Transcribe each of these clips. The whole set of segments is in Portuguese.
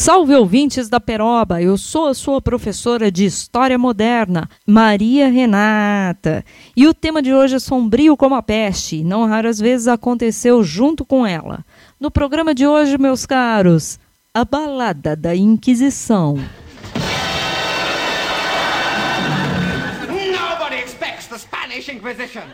Salve ouvintes da Peroba, eu sou a sua professora de História Moderna, Maria Renata. E o tema de hoje é sombrio como a peste, não raras vezes aconteceu junto com ela. No programa de hoje, meus caros, a balada da Inquisição.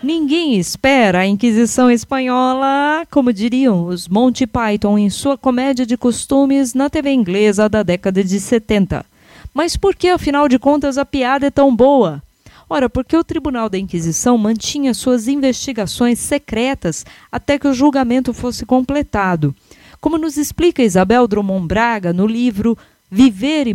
Ninguém espera a Inquisição Espanhola, como diriam os Monty Python em sua comédia de costumes na TV inglesa da década de 70. Mas por que, afinal de contas, a piada é tão boa? Ora, porque o Tribunal da Inquisição mantinha suas investigações secretas até que o julgamento fosse completado. Como nos explica Isabel Drummond Braga no livro Viver e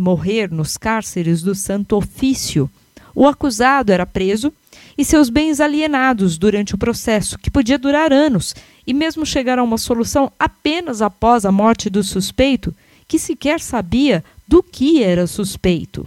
Morrer nos Cárceres do Santo Ofício, o acusado era preso e seus bens alienados durante o processo, que podia durar anos, e mesmo chegar a uma solução apenas após a morte do suspeito, que sequer sabia do que era suspeito.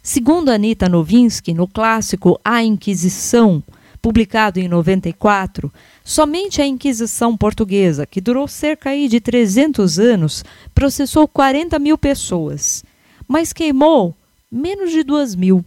Segundo Anita Novinsky, no clássico A Inquisição, publicado em 94, somente a Inquisição portuguesa, que durou cerca de 300 anos, processou 40 mil pessoas, mas queimou menos de 2 mil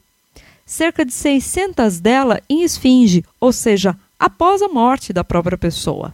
cerca de 600 dela em esfinge, ou seja, após a morte da própria pessoa.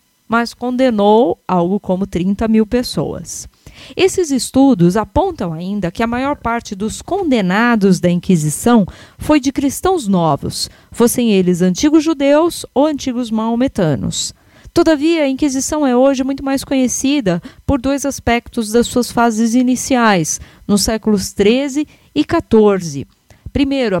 Mas condenou algo como 30 mil pessoas. Esses estudos apontam ainda que a maior parte dos condenados da Inquisição foi de cristãos novos, fossem eles antigos judeus ou antigos maometanos. Todavia, a Inquisição é hoje muito mais conhecida por dois aspectos das suas fases iniciais, nos séculos XIII e XIV Primeiro, a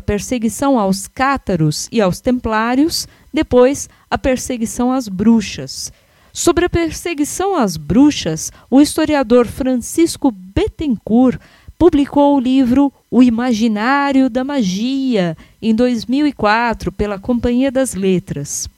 perseguição aos cátaros e aos templários, depois, a perseguição às bruxas. Sobre a perseguição às bruxas, o historiador Francisco Bettencourt publicou o livro O Imaginário da Magia, em 2004, pela Companhia das Letras.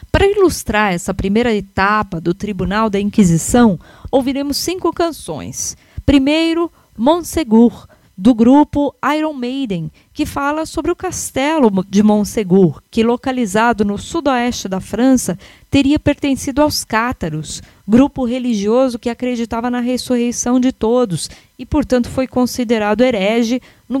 Para ilustrar essa primeira etapa do Tribunal da Inquisição, ouviremos cinco canções. Primeiro, Montsegur, do grupo Iron Maiden, que fala sobre o castelo de Montsegur, que localizado no sudoeste da França, teria pertencido aos cátaros, grupo religioso que acreditava na ressurreição de todos e, portanto, foi considerado herege no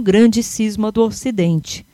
grande cisma do Ocidente.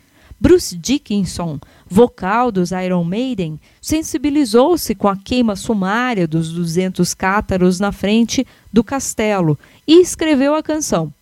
Bruce Dickinson, vocal dos Iron Maiden, sensibilizou-se com a queima sumária dos 200 cátaros na frente do castelo e escreveu a canção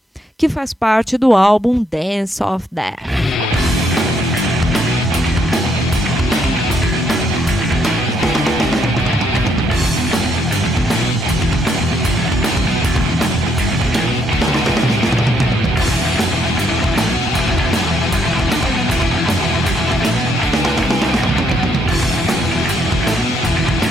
que faz parte do álbum Dance of Death.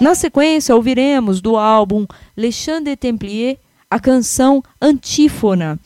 Na sequência, ouviremos do álbum Le Chant des Templiers a canção Antífona,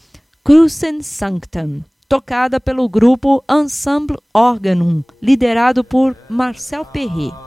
Crucem Sanctam, tocada pelo grupo Ensemble Organum, liderado por Marcel Perret.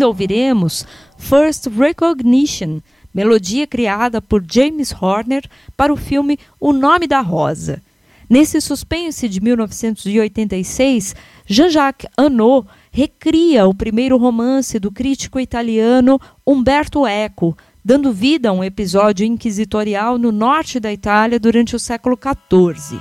Ainda ouviremos First Recognition, melodia criada por James Horner para o filme O Nome da Rosa. Nesse suspense de 1986, Jean-Jacques Annaud recria o primeiro romance do crítico italiano Umberto Eco, dando vida a um episódio inquisitorial no norte da Itália durante o século XIV.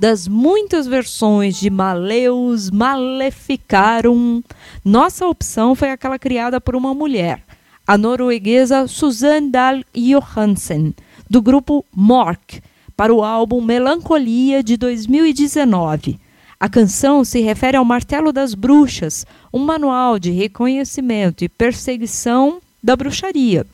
Das muitas versões de Maleus Maleficarum, nossa opção foi aquela criada por uma mulher, a norueguesa Susanne Dahl Johansen, do grupo Mork, para o álbum Melancolia de 2019. A canção se refere ao Martelo das Bruxas, um manual de reconhecimento e perseguição da bruxaria,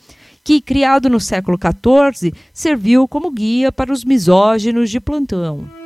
que, criado no século XIV, serviu como guia para os misóginos de plantão.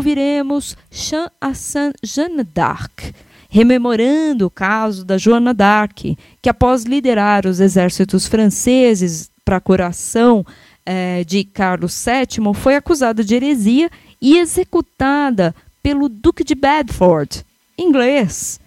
Ouviremos Jean Assan Jeanne d'Arc, rememorando o caso da Joana d'Arc, que após liderar os exércitos franceses para a curação eh, de Carlos VII, foi acusada de heresia e executada pelo Duque de Bedford, inglês,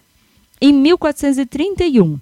em 1431.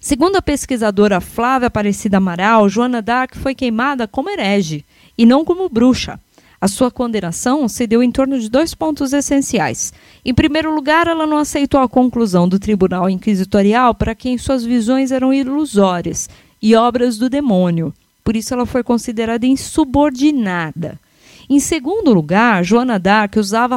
Segundo a pesquisadora Flávia Aparecida Amaral, Joana d'Arc foi queimada como herege e não como bruxa. A sua condenação se deu em torno de dois pontos essenciais. Em primeiro lugar, ela não aceitou a conclusão do Tribunal Inquisitorial para quem suas visões eram ilusórias e obras do demônio. Por isso, ela foi considerada insubordinada. Em segundo lugar, Joana d'Arc usava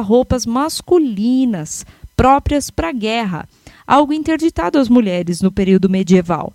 roupas masculinas próprias para a guerra, algo interditado às mulheres no período medieval.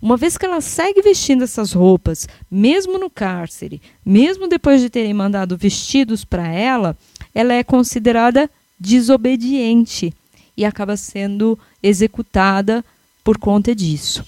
Uma vez que ela segue vestindo essas roupas, mesmo no cárcere, mesmo depois de terem mandado vestidos para ela, ela é considerada desobediente e acaba sendo executada por conta disso.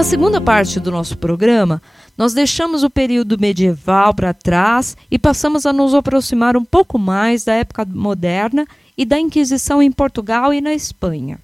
Na segunda parte do nosso programa, nós deixamos o período medieval para trás e passamos a nos aproximar um pouco mais da época moderna e da Inquisição em Portugal e na Espanha.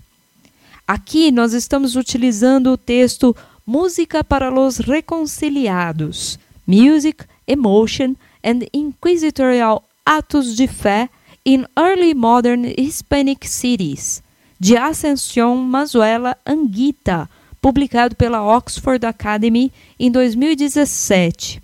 Aqui nós estamos utilizando o texto Música para los Reconciliados, Music, Emotion and Inquisitorial Atos de Fé in Early Modern Hispanic Cities, de Ascensión Mazuela Anguita, publicado pela Oxford Academy em 2017.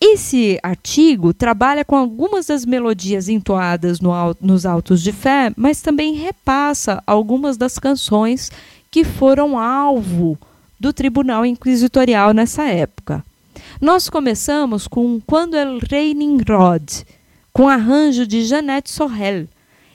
Esse artigo trabalha com algumas das melodias entoadas no, nos Altos de Fé, mas também repassa algumas das canções que foram alvo do tribunal inquisitorial nessa época. Nós começamos com Quando El Reining Rod, com arranjo de Jeanette Sorrel,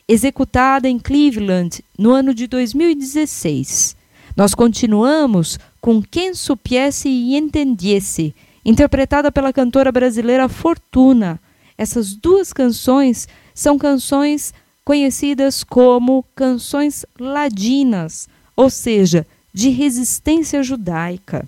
executada em Cleveland no ano de 2016. Nós continuamos com Quem Supiesse e Entendiesse, interpretada pela cantora brasileira Fortuna. Essas duas canções são canções conhecidas como canções ladinas, ou seja, de resistência judaica.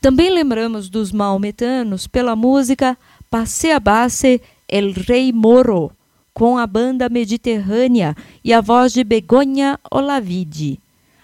Também lembramos dos maometanos pela música Passe a Base El Rei Moro, com a banda Mediterrânea e a voz de Begonha Olavide.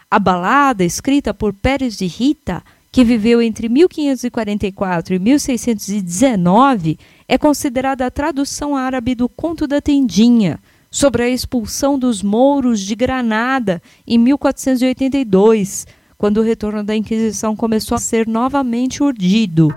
A balada, escrita por Pérez de Rita, que viveu entre 1544 e 1619, é considerada a tradução árabe do Conto da Tendinha, sobre a expulsão dos mouros de Granada em 1482, quando o retorno da Inquisição começou a ser novamente urdido.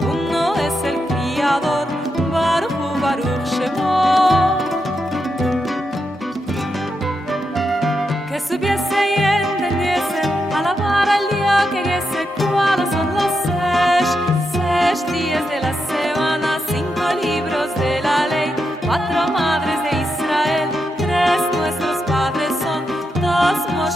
uno es el criador, Baruch Baruch Shemot. Que supiese y entendiese, alabar al día que guiese, cuáles son los seis, seis días de la semana, cinco libros de la ley, cuatro madres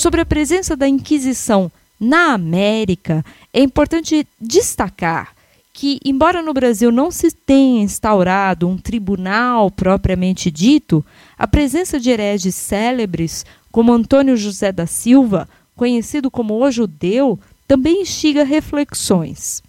Sobre a presença da Inquisição na América, é importante destacar que, embora no Brasil não se tenha instaurado um tribunal propriamente dito, a presença de hereges célebres, como Antônio José da Silva, conhecido como o Judeu, também instiga reflexões.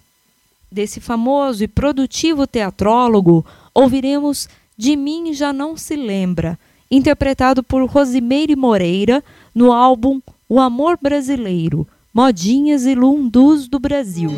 Desse famoso e produtivo teatrólogo, ouviremos De Mim Já Não Se Lembra, interpretado por Rosimeire Moreira no álbum O Amor Brasileiro, Modinhas e Lundus do Brasil.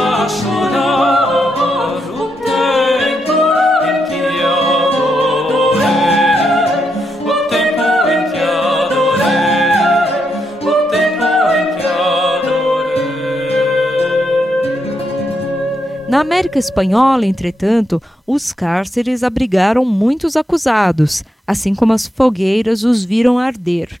América Espanhola, entretanto, os cárceres abrigaram muitos acusados, assim como as fogueiras os viram arder.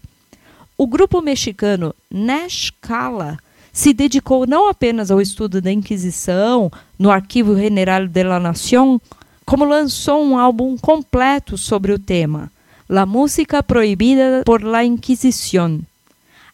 O grupo mexicano Nash Cala se dedicou não apenas ao estudo da Inquisição no Arquivo General de la Nación, como lançou um álbum completo sobre o tema, La Música Proibida por la Inquisición.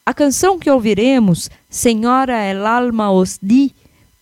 A canção que ouviremos, Senhora el alma os di,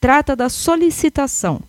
trata da solicitação,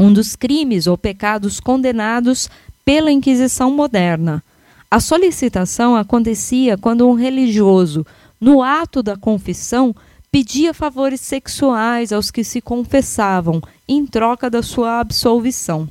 um dos crimes ou pecados condenados pela Inquisição moderna. A solicitação acontecia quando um religioso, no ato da confissão, pedia favores sexuais aos que se confessavam em troca da sua absolvição.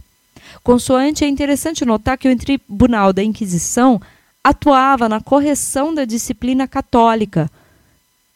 Consoante, é interessante notar que o Tribunal da Inquisição atuava na correção da disciplina católica,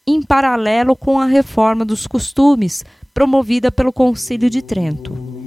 em paralelo com a reforma dos costumes promovida pelo Concílio de Trento.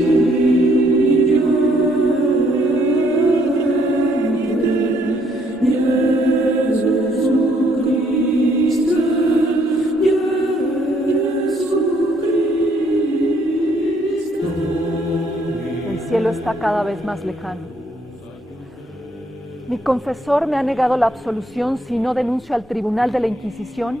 Mi confesor me ha negado la absolución si no denuncio al tribunal de la Inquisición,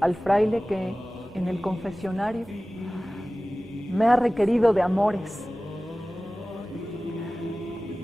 al fraile que en el confesionario me ha requerido de amores.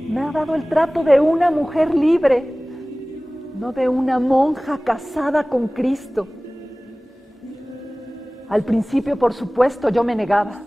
Me ha dado el trato de una mujer libre, no de una monja casada con Cristo. Al principio, por supuesto, yo me negaba.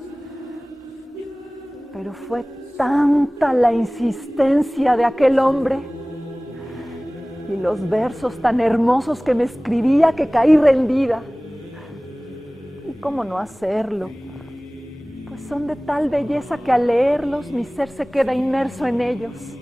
Pero fue tanta la insistencia de aquel hombre y los versos tan hermosos que me escribía que caí rendida. ¿Y cómo no hacerlo? Pues son de tal belleza que al leerlos mi ser se queda inmerso en ellos.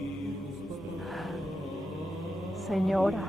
Señora,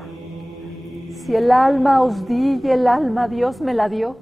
si el alma os di y el alma Dios me la dio,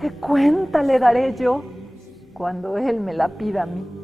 ¿qué cuenta le daré yo cuando Él me la pida a mí?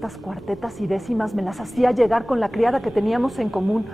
Estas cuartetas y décimas me las hacía llegar con la criada que teníamos en común.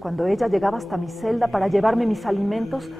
Cuando ella llegaba hasta mi celda para llevarme mis alimentos,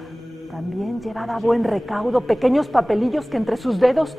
también llevaba buen recaudo pequeños papelillos que entre sus dedos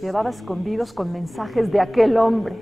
llevaba escondidos con mensajes de aquel hombre.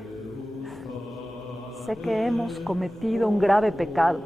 Sé que hemos cometido un grave pecado,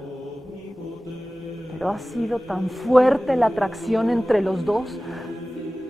pero ha sido tan fuerte la atracción entre los dos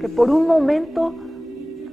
que por un momento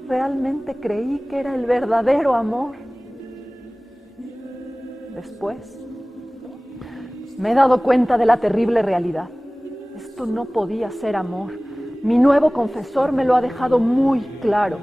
realmente creí que era el verdadero amor. Después, me he dado cuenta de la terrible realidad. Esto no podía ser amor. Mi nuevo confesor me lo ha dejado muy claro.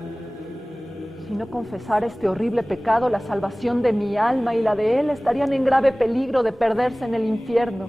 Si no confesara este horrible pecado, la salvación de mi alma y la de él estarían en grave peligro de perderse en el infierno.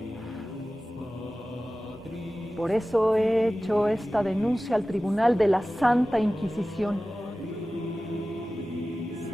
Por eso he hecho esta denuncia al Tribunal de la Santa Inquisición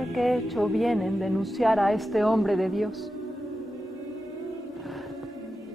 que he hecho bien en denunciar a este hombre de Dios.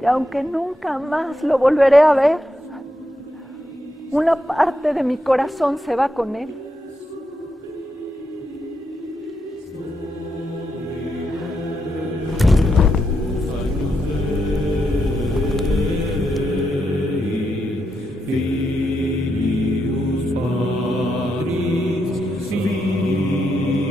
Y aunque nunca más lo volveré a ver, una parte de mi corazón se va con él.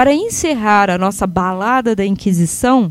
Para encerrar a nossa balada da Inquisição,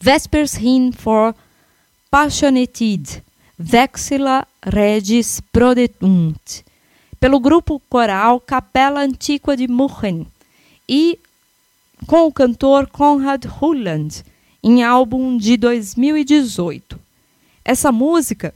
Vespers Hymn for Passionatid, Vexilla Regis Prodeunt, pelo grupo coral Capela Antiqua de Muchen e com o cantor Conrad Hulland, em álbum de 2018. Essa música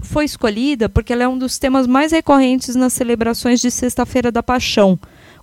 foi escolhida porque ela é um dos temas mais recorrentes nas celebrações de Sexta-feira da Paixão,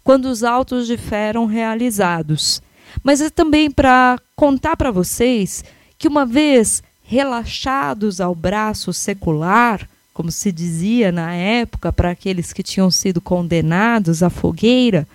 quando os autos de fé eram realizados. Mas é também para contar para vocês que, uma vez relaxados ao braço secular, como se dizia na época para aqueles que tinham sido condenados à fogueira,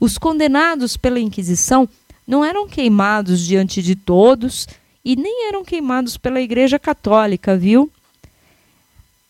os condenados pela Inquisição não eram queimados diante de todos e nem eram queimados pela Igreja Católica, viu?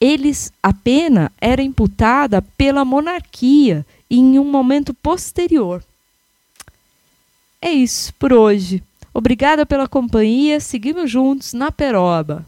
Eles a pena era imputada pela monarquia em um momento posterior. É isso por hoje. Obrigada pela companhia. Seguimos juntos na Peroba.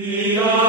Be